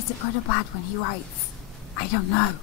Is it good or bad when he writes? I don't know.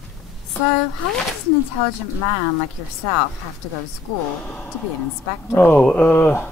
So, how does an intelligent man like yourself have to go to school to be an inspector? Oh, uh.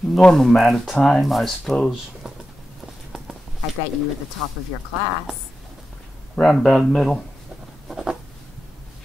Normal amount of time, I suppose. I bet you were the top of your class. Round about the middle.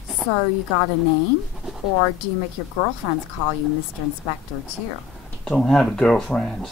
So, you got a name? Or do you make your girlfriends call you Mr. Inspector too? Don't have a girlfriend.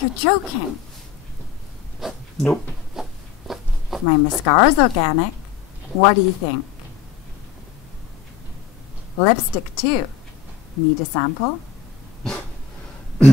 You're joking. Nope. My mascara's organic. What do you think? Lipstick too. Need a sample? you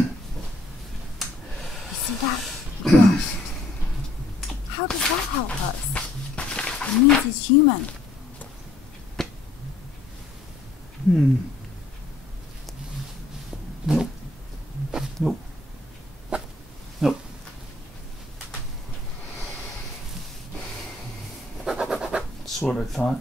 see that? How does that help us? It means he's human. Hmm. Nope. Nope. Nope. That's what I thought.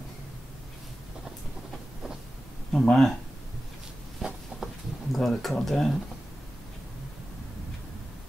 Oh my. I'm glad I caught that.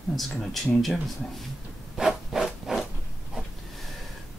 That's gonna change everything.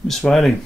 Miss Riley,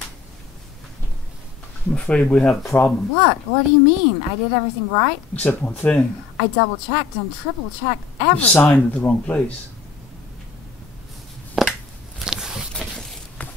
I'm afraid we have a problem. What? What do you mean? I did everything right? Except one thing. I double checked and triple checked You everything. signed at the wrong place.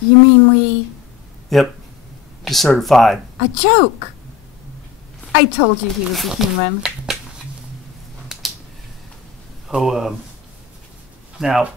You mean we. Yep. Certified. A joke! I told you he was a human. Oh, um, now,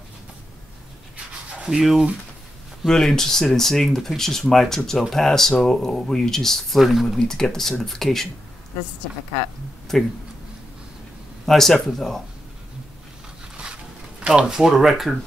were you really interested in seeing the pictures from my trip to El Paso, or were you just flirting with me to get the certification? The certificate. Figured. Nice effort, though. Oh, and for the record,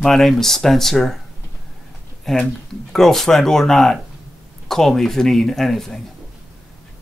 my name is Spencer, and girlfriend or not, call me if you need anything.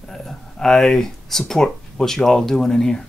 Uh, I support what you all doing in here.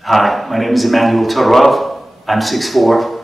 Hi, my name is Emmanuel Todorov. I'm 6'4",